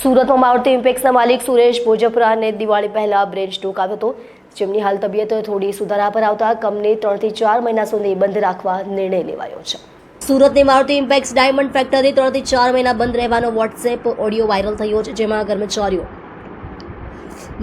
સુરતમાં મારુતિ ઇમ્પેક્સના માલિક સુરેશ ભોજપરાને દિવાળી પહેલા બ્રેન સ્ટ્રોક આવ્યો હતો. જેમની હાલ તબિયત થોડી સુધારા પર આવતા કંપની ત્રણથી ચાર મહિના સુધી બંધ રાખવા નિર્ણય લેવાયો છે. સુરતની મારુતિ ઇમ્પેક્સ ડાયમંડ ફેક્ટરી ત્રણથી ચાર મહિના બંધ રહેવાનો વોટ્સએપ ઓડિયો વાયરલ થયો છે, જેમાં કર્મચારીઓ,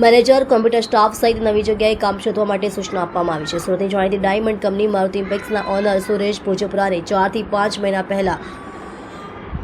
મેનેજર, કોમ્પ્યુટર સ્ટાફ સહિત નવી જગ્યાએ કામ શોધવા માટે સૂચના આપવામાં આવી છે. સુરતની જાણીતી ડાયમંડ કંપની મારુતિ ઇમ્પેક્સના ઓનર સુરેશ ભોજપરાને ચારથી પાંચ મહિના પહેલા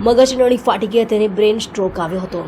મગજની ફાટી ગઈ તેને બ્રેન સ્ટ્રોક આવ્યો હતો.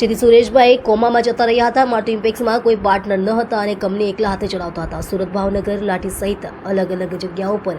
જેથી સુરેશભાઈ કોમામાં જતા રહ્યા હતા. માટે ઇમ્પેક્સમાં કોઈ પાર્ટનર ન હતા અને કંપની એકલા હાથે ચલાવતા હતા. સુરત ભાવનગર લાઠી સહિત અલગ અલગ જગ્યાઓ પર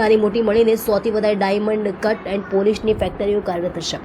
નાની મોટી મળીને સૌથી વધારે ડાયમંડ કટ એન્ડ પોલિશની ફેક્ટરીઓ કાર્યરત છે.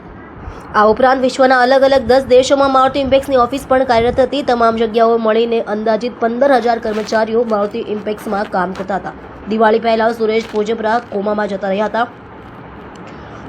આ ઉપરાંત વિશ્વના અલગ અલગ દસ દેશોમાં મારુતિ ઇમ્પેક્સની ઓફિસ પણ કાર્યરત હતી. તમામ જગ્યાઓ મળીને અંદાજિત પંદર હજાર કર્મચારીઓ મારુતિ ઇમ્પેક્સમાં કામ કરતા હતા. દિવાળી પહેલાં સુરેશ પોજપરા કોમામાં જતા રહ્યા હતા.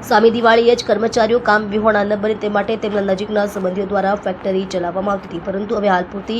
સામી દિવાળીએ જ કર્મચારીઓ કામ વિહોણા ન બને તે માટે તેમના નજીકના સંબંધીઓ દ્વારા ફેક્ટરી ચલાવવામાં આવતી હતી. પરંતુ હવે હાલ પૂરતી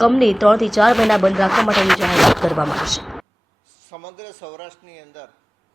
કંપની ત્રણથી ચાર મહિના બંધ રાખવા માટેની જાહેરાત કરવામાં આવી છે. સમગ્ર સૌરાષ્ટ્રની અંદર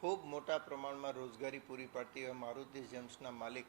ખૂબ મોટા પ્રમાણમાં રોજગારી પૂરી પાડતી હોય મારુતિ જેમ્સના માલિક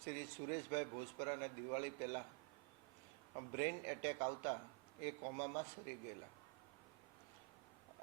શ્રી સુરેશભાઈ ભોજપરાને દિવાળી પહેલાં બ્રેન એટેક આવતા એ કોમામાં સરી ગયેલા.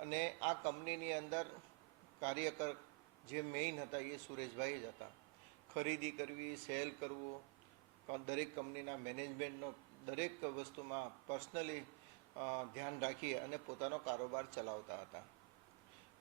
અને આ કંપનીની અંદર કાર્યકર જે મેઇન હતા એ સુરેશભાઈ જ હતા. ખરીદી કરવી સેલ કરવું દરેક કંપનીના મેનેજમેન્ટનો દરેક વસ્તુમાં પર્સનલી ધ્યાન રાખી અને પોતાનો કારોબાર ચલાવતા હતા.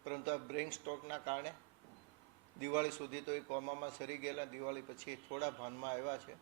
પરંતુ આ બ્રેઇન સ્ટોકના કારણે દિવાળી સુધી તો એ કોમામાં સરી ગયેલા. દિવાળી પછી થોડા ભાનમાં આવ્યા છે.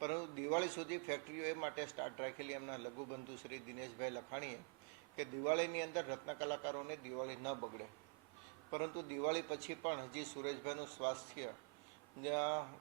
પરંતુ દિવાળી સુધી ફેક્ટરીઓ માટે સ્ટાર્ટ રાખેલી એમના લઘુબંધુ શ્રી દિનેશભાઈ લખાણીએ કે દિવાળીની અંદર રત્ન કલાકારોને દિવાળી ન બગડે. પરંતુ દિવાળી પછી પણ હજી સુરેશભાઈનું સ્વાસ્થ્ય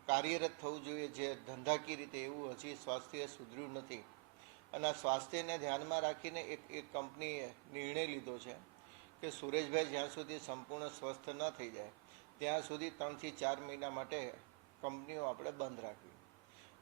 કાર્યરત થવું જોઈએ જે ધંધાકીય રીતે એવું હજી સ્વાસ્થ્ય સુધર્યું નથી. અને આ સ્વાસ્થ્યને ધ્યાનમાં રાખીને એક એક કંપનીએ નિર્ણય લીધો છે કે સુરેશભાઈ જ્યાં સુધી સંપૂર્ણ સ્વસ્થ ન થઈ જાય, ત્યાં સુધી ત્રણથી ચાર મહિના માટે કંપનીઓ આપણે બંધ રાખવી.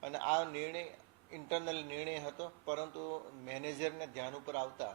અને આ નિર્ણય ઇન્ટરનલ નિર્ણય હતો, પરંતુ મેનેજરને ધ્યાન ઉપર આવતા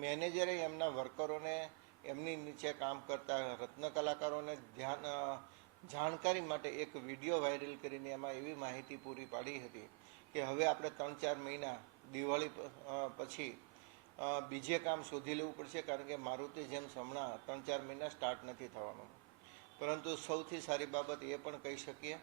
મેનેજરે એમના વર્કરોને એમની નીચે કામ કરતા રત્ન કલાકારોને ધ્યાન જાણકારી માટે એક વીડિયો વાયરલ કરીને એમાં એવી માહિતી પૂરી પાડી હતી કે હવે આપણે ત્રણ ચાર મહિના દિવાળી પછી બીજે કામ શોધી લેવું પડશે કારણ કે મારુતિ જેમ હમણાં ત્રણ ચાર મહિના સ્ટાર્ટ નથી થવાનું. પરંતુ સૌથી સારી બાબત એ પણ કહી શકીએ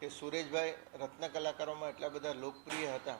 કે સુરેશભાઈ રત્ન કલાકારોમાં એટલા બધા લોકપ્રિય હતા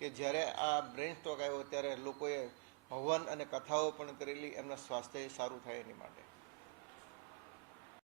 કે જ્યારે આ બ્રેન સ્ટોક આવ્યો ત્યારે લોકોએ હવન અને કથાઓ પણ કરેલી એમના સ્વાસ્થ્ય સારું થાય એની માટે.